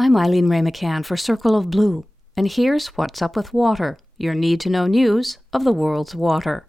I'm Eileen Wray McCann for Circle of Blue, and here's What's Up with Water, your need to know news of the world's water.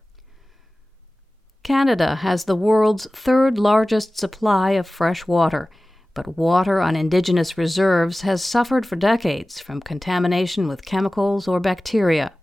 Canada has the world's third largest supply of fresh water, but water on Indigenous reserves has suffered for decades from contamination with chemicals or bacteria.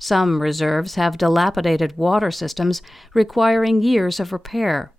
Some reserves have dilapidated water systems requiring years of repair.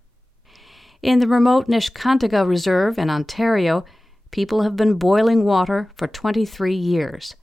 In the remote Neskantaga Reserve in Ontario, people have been boiling water for 23 years.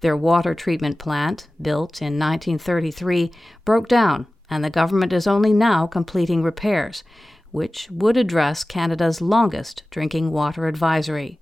Their water treatment plant, built in 1933, broke down, and the government is only now completing repairs, which would address Canada's longest drinking water advisory.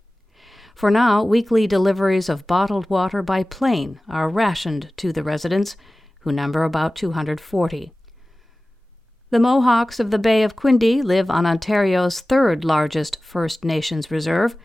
For now, weekly deliveries of bottled water by plane are rationed to the residents, who number about 240. The Mohawks of the Bay of Quinte live on Ontario's third largest First Nations reserve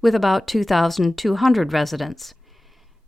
with about 2,200 residents.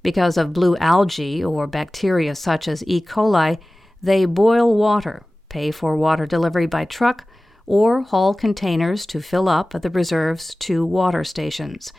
Because of blue algae or bacteria such as E. coli, they boil water, pay for water delivery by truck, or haul containers to fill up at the reserve's two water stations.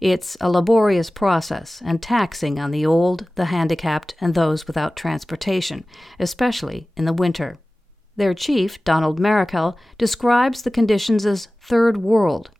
It's a laborious process and taxing on the old, the handicapped, and those without transportation, especially in the winter. Their chief, Donald Maracle, describes the conditions as third world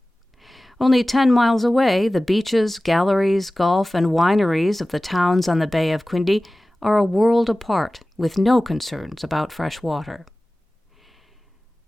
only 10 miles away, the beaches, galleries, golf, and wineries of the towns on the Bay of Quinte are a world apart, with no concerns about fresh water.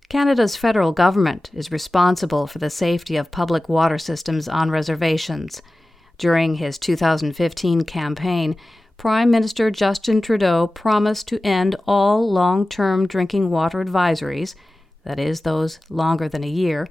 Canada's federal government is responsible for the safety of public water systems on reservations. During his 2015 campaign, Prime Minister Justin Trudeau promised to end all long term drinking water advisories, that is, those longer than a year,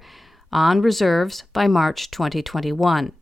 on reserves by March 2021.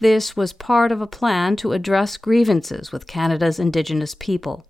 This was part of a plan to address grievances with Canada's Indigenous people.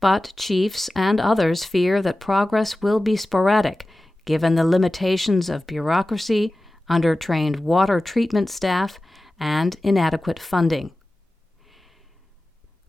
But chiefs and others fear that progress will be sporadic given the limitations of bureaucracy, undertrained water treatment staff, and inadequate funding.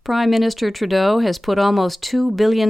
Prime Minister Trudeau has put almost $2 billion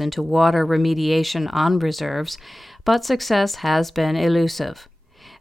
into water remediation on reserves, but success has been elusive.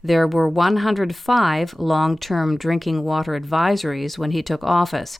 There were 105 long term drinking water advisories when he took office.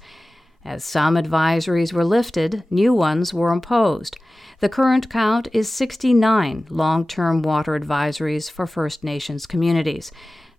As some advisories were lifted, new ones were imposed. The current count is 69 long term water advisories for First Nations communities,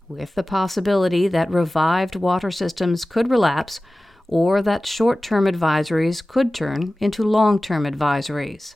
with the possibility that revived water systems could relapse or that short term advisories could turn into long term advisories.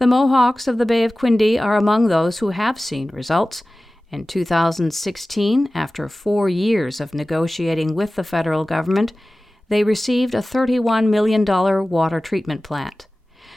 The Mohawks of the Bay of Quinte are among those who have seen results. In 2016, after four years of negotiating with the federal government, they received a $31 million water treatment plant.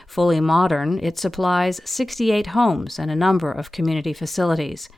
Fully modern, it supplies 68 homes and a number of community facilities.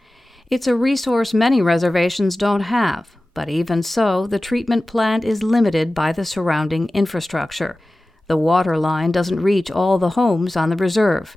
It's a resource many reservations don't have, but even so, the treatment plant is limited by the surrounding infrastructure. The water line doesn't reach all the homes on the reserve,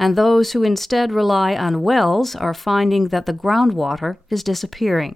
and those who instead rely on wells are finding that the groundwater is disappearing.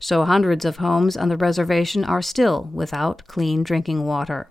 So hundreds of homes on the reservation are still without clean drinking water.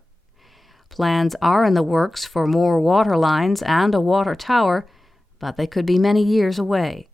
Plans are in the works for more water lines and a water tower, but they could be many years away.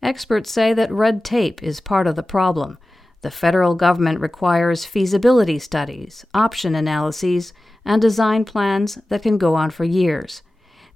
Experts say that red tape is part of the problem. The federal government requires feasibility studies, option analyses, and design plans that can go on for years.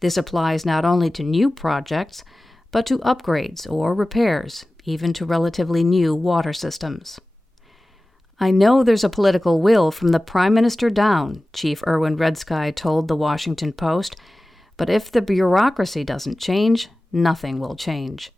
This applies not only to new projects, but to upgrades or repairs, even to relatively new water systems. I know there's a political will from the Prime Minister down, Chief Erwin Redsky told the Washington Post, but if the bureaucracy doesn't change, nothing will change.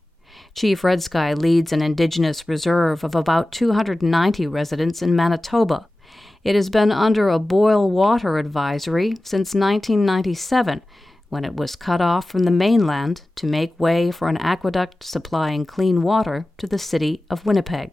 Chief Redsky leads an Indigenous reserve of about 290 residents in Manitoba. It has been under a boil water advisory since 1997 when it was cut off from the mainland to make way for an aqueduct supplying clean water to the city of Winnipeg.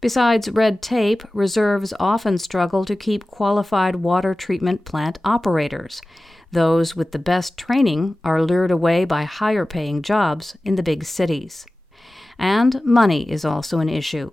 Besides red tape, reserves often struggle to keep qualified water treatment plant operators. Those with the best training are lured away by higher paying jobs in the big cities. And money is also an issue.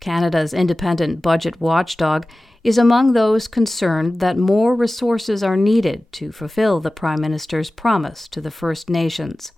Canada's independent budget watchdog is among those concerned that more resources are needed to fulfill the Prime Minister's promise to the First Nations.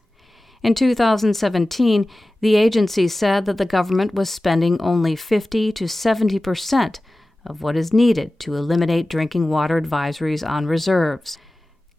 In 2017, the agency said that the government was spending only 50 to 70 percent of what is needed to eliminate drinking water advisories on reserves.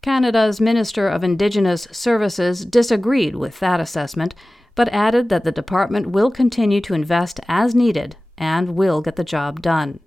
Canada's Minister of Indigenous Services disagreed with that assessment, but added that the department will continue to invest as needed and will get the job done.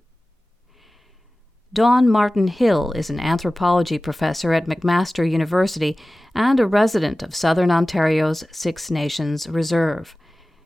Dawn Martin Hill is an anthropology professor at McMaster University and a resident of Southern Ontario's Six Nations Reserve.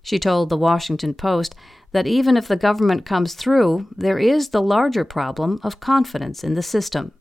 She told the Washington Post that even if the government comes through, there is the larger problem of confidence in the system.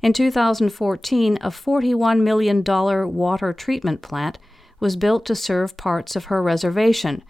In 2014, a $41 million water treatment plant was built to serve parts of her reservation,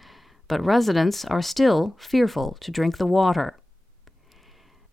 but residents are still fearful to drink the water.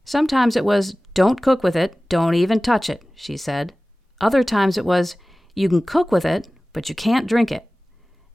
Sometimes it was, don't cook with it, don't even touch it, she said. Other times it was, you can cook with it, but you can't drink it.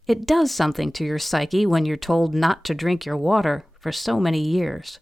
It does something to your psyche when you're told not to drink your water for so many years.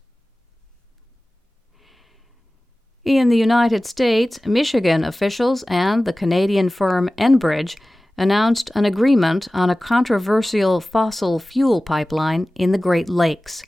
In the United States, Michigan officials and the Canadian firm Enbridge announced an agreement on a controversial fossil fuel pipeline in the Great Lakes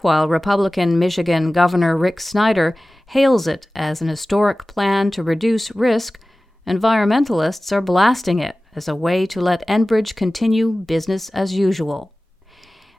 while Republican Michigan Governor Rick Snyder hails it as an historic plan to reduce risk, environmentalists are blasting it as a way to let Enbridge continue business as usual.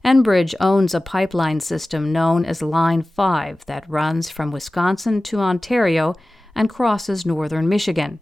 Enbridge owns a pipeline system known as Line 5 that runs from Wisconsin to Ontario and crosses northern Michigan.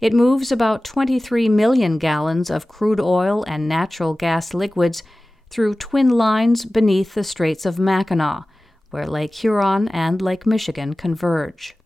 It moves about 23 million gallons of crude oil and natural gas liquids through twin lines beneath the Straits of Mackinac, where Lake Huron and Lake Michigan converge.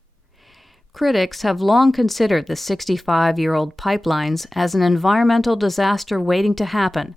Critics have long considered the 65 year old pipelines as an environmental disaster waiting to happen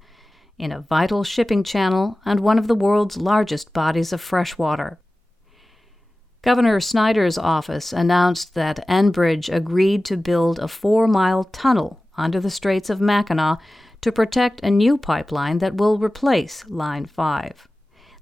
in a vital shipping channel and one of the world's largest bodies of fresh water. Governor Snyder's office announced that Enbridge agreed to build a four mile tunnel under the Straits of Mackinac to protect a new pipeline that will replace Line 5.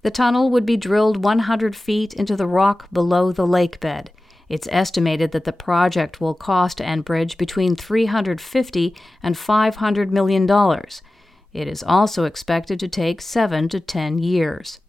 The tunnel would be drilled 100 feet into the rock below the lake bed. It's estimated that the project will cost Enbridge between 350 and 500 million dollars. It is also expected to take 7 to 10 years.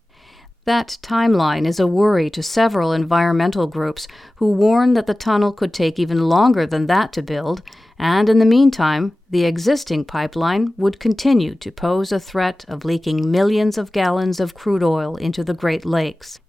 That timeline is a worry to several environmental groups who warn that the tunnel could take even longer than that to build, and in the meantime, the existing pipeline would continue to pose a threat of leaking millions of gallons of crude oil into the Great Lakes.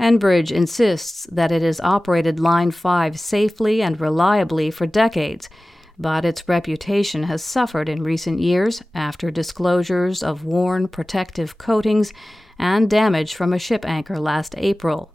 Enbridge insists that it has operated Line 5 safely and reliably for decades, but its reputation has suffered in recent years after disclosures of worn protective coatings and damage from a ship anchor last April.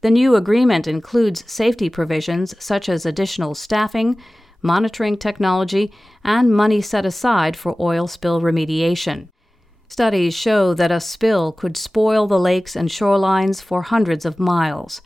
The new agreement includes safety provisions such as additional staffing, monitoring technology, and money set aside for oil spill remediation. Studies show that a spill could spoil the lakes and shorelines for hundreds of miles.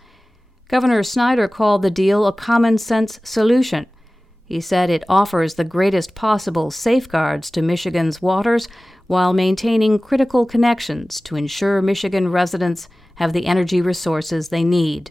Governor Snyder called the deal a common sense solution he said it offers the greatest possible safeguards to Michigan's waters while maintaining critical connections to ensure Michigan residents have the energy resources they need.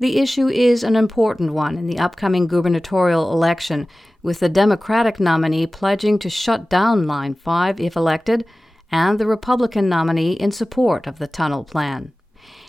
The issue is an important one in the upcoming gubernatorial election, with the Democratic nominee pledging to shut down Line 5 if elected, and the Republican nominee in support of the tunnel plan.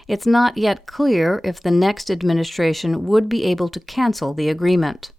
It's not yet clear if the next administration would be able to cancel the agreement.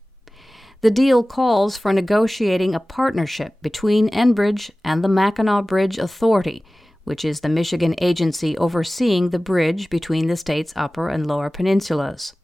The deal calls for negotiating a partnership between Enbridge and the Mackinac Bridge Authority, which is the Michigan agency overseeing the bridge between the state's upper and lower peninsulas.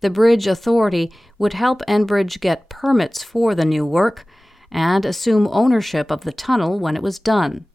The Bridge Authority would help Enbridge get permits for the new work and assume ownership of the tunnel when it was done.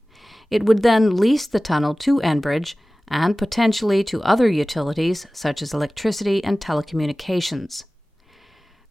It would then lease the tunnel to Enbridge and potentially to other utilities such as electricity and telecommunications.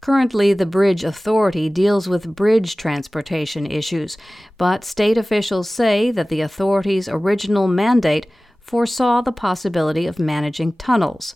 Currently, the Bridge Authority deals with bridge transportation issues, but state officials say that the authority's original mandate foresaw the possibility of managing tunnels.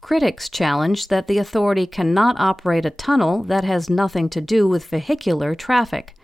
Critics challenge that the authority cannot operate a tunnel that has nothing to do with vehicular traffic,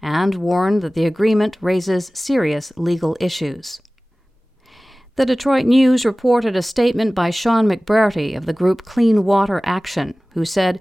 and warn that the agreement raises serious legal issues. The Detroit News reported a statement by Sean McBrearty of the group Clean Water Action, who said,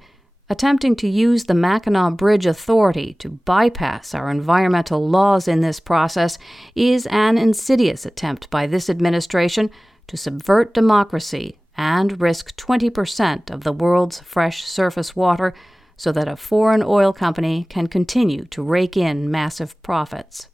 attempting to use the Mackinac Bridge Authority to bypass our environmental laws in this process is an insidious attempt by this administration to subvert democracy and risk 20% of the world's fresh surface water so that a foreign oil company can continue to rake in massive profits.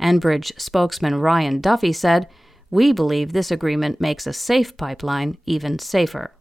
Enbridge spokesman Ryan Duffy said, We believe this agreement makes a safe pipeline even safer.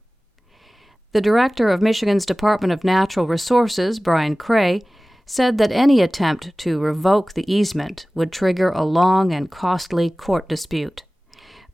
The director of Michigan's Department of Natural Resources, Brian Creagh, said that any attempt to revoke the easement would trigger a long and costly court dispute.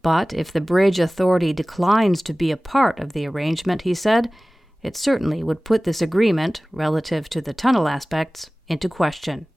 But if the Bridge Authority declines to be a part of the arrangement, he said, it certainly would put this agreement, relative to the tunnel aspects, into question.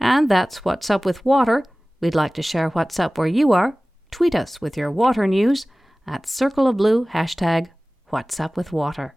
And that's What's Up with Water. We'd like to share what's up where you are. Tweet us with your water news at Circle of Blue hashtag What's Up with Water.